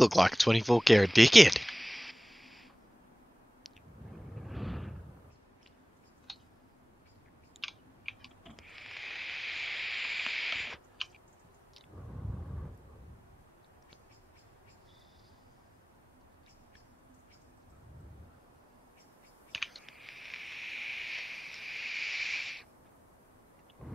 look like a 24 karat dickhead.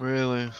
Really?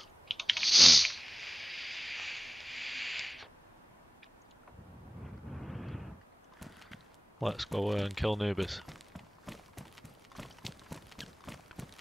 Let's go uh, and kill Nubis.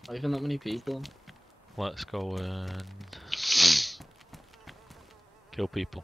Not even that many people. Let's go and kill people.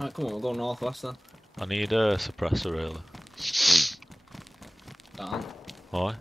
Right, come on, we'll go northwest then. I need a suppressor really. Can't. Why?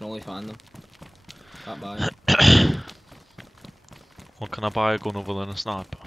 Can only find them. Can't buy. Well, can I buy a gun other than a sniper?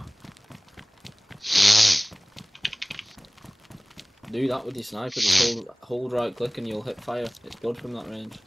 Do that with your sniper. Just hold, hold right click and you'll hit fire. It's good from that range.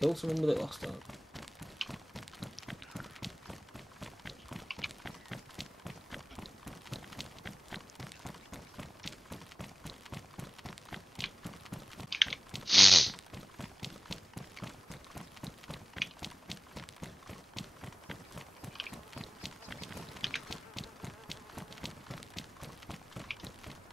Killed someone with it last time.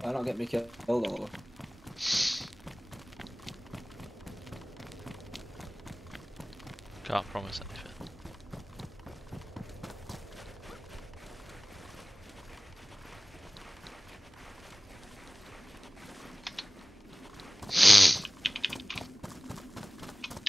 Why not get me killed, Oliver? Can't promise anything.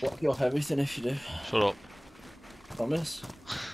Block your everything if you do. Shut up. Promise?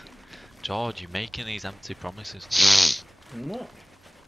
George, you're making these empty promises. No.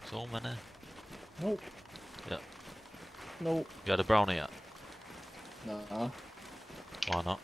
So many. Nope. Yeah. Nope. You had a brownie yet? Nah. Why not?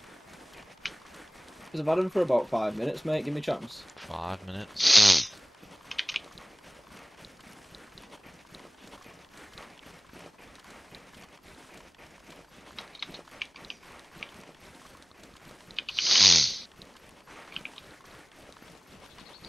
Because I've had him for about five minutes, mate. Give me a chance. Five minutes.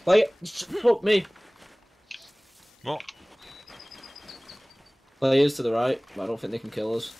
Play it. Fuck me. What? Players to the right, but I don't think they can kill us.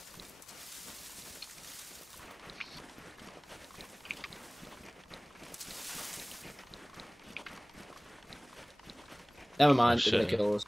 Never mind, they're gonna kill us.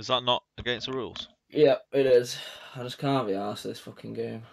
Is that not against the rules? Yeah, it is. I just can't be arsed this fucking game.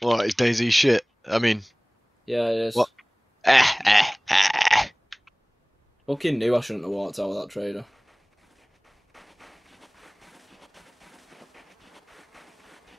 What is DayZ shit? I mean, Yeah, it is. What? ah, ah, ah. Fucking knew I shouldn't have walked out with that trader.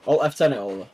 Alt F10 it over.